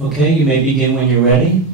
Okay, you may begin when you're ready.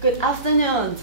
Good afternoon.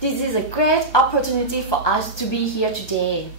This is a great opportunity for us to be here today.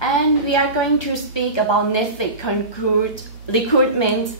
And we are going to speak about Netflix recruit, recruitment.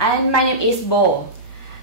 And my name is Bo.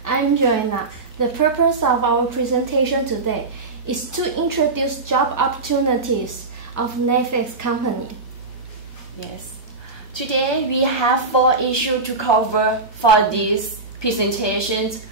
I'm Joanna. The purpose of our presentation today is to introduce job opportunities of Netflix company. Yes. Today we have four issues to cover for these presentations.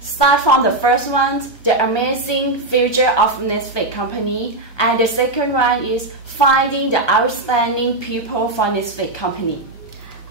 Start from the first one, the amazing future of Netflix company, and the second one is finding the outstanding people for Netflix company.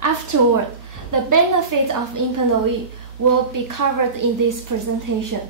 Afterward, the benefit of employee will be covered in this presentation.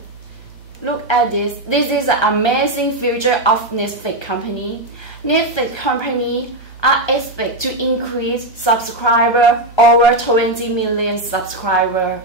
Look at this. This is an amazing future of Netflix company. Netflix company are expect to increase subscriber over 20 million subscriber.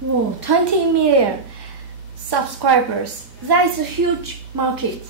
Whoa, 20 million subscribers. That is a huge market.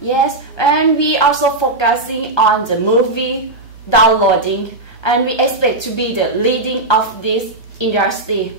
Yes, and we also focusing on the movie downloading and we expect to be the leading of this industry.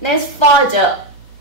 Next for the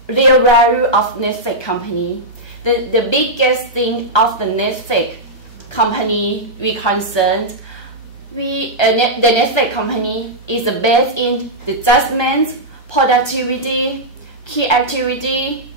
real value of Netflix company. The, the biggest thing of the Netflix company we concerned, we, uh, the Netflix company is based in the judgment, productivity, key activity,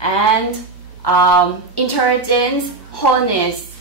and um, intelligence, honest,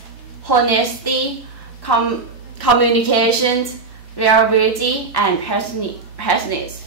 honesty, com communications, reliability, and passionate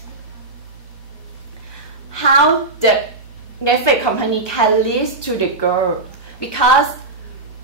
how the Netflix company can lead to the goal. Because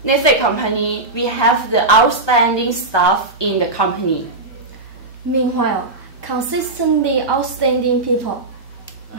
Netflix company, we have the outstanding staff in the company. Meanwhile, consistently outstanding people.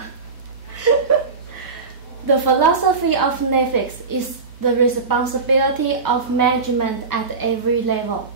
the philosophy of Netflix is the responsibility of management at every level.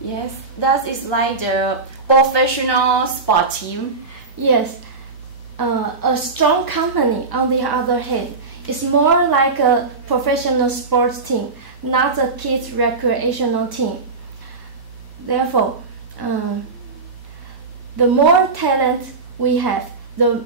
Yes, that is like the professional sport team Yes, uh, a strong company, on the other hand, is more like a professional sports team, not a kids' recreational team. Therefore, um, the more talent we have, the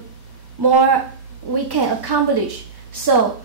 more we can accomplish. So,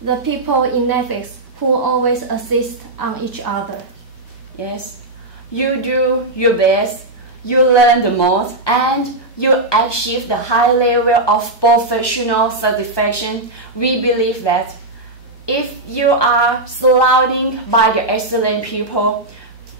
the people in Netflix who always assist on each other. Yes, you do your best, you learn the most, and you achieve the high level of professional satisfaction, we believe that if you are surrounded by the excellent people,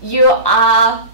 you are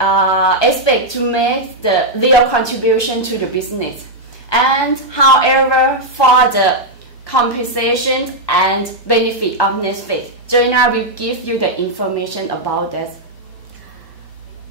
uh, expect to make the real contribution to the business. And however, for the compensation and benefit of Netflix, Joanna will give you the information about that.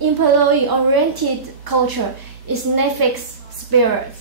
Employee-oriented culture is Netflix spirit.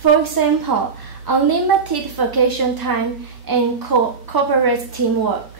For example, unlimited vacation time and co corporate teamwork.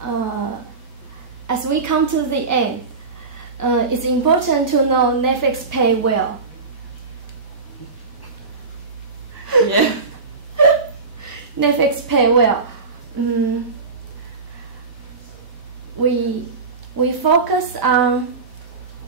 Uh, as we come to the end, uh, it's important to know Netflix pay well. Yeah. Netflix pay well. Mm, we, we focus on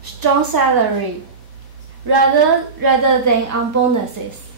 strong salary rather, rather than on bonuses.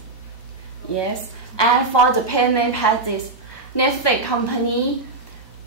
Yes, and for the payment practice, Netflix company,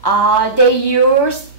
uh, they use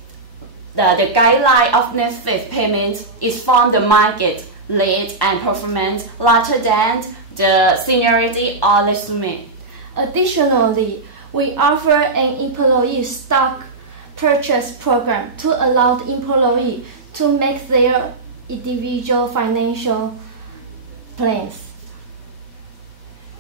the, the guideline of Netflix payment is from the market rate and performance rather than the seniority or resume. Additionally, we offer an employee stock purchase program to allow the employee to make their individual financial plans.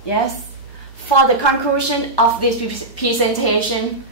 Yes, for the conclusion of this presentation,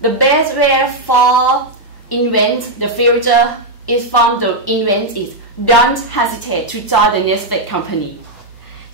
the best way for invent the future is from the invent is don't hesitate to join the Netflix company.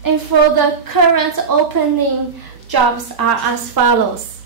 And for the current opening jobs are as follows.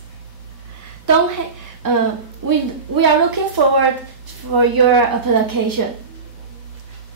Don't uh, we, we are looking forward for your application.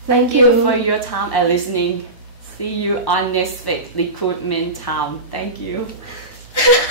Thank, Thank you. you for your time and listening. See you on next week recruitment time. Thank you.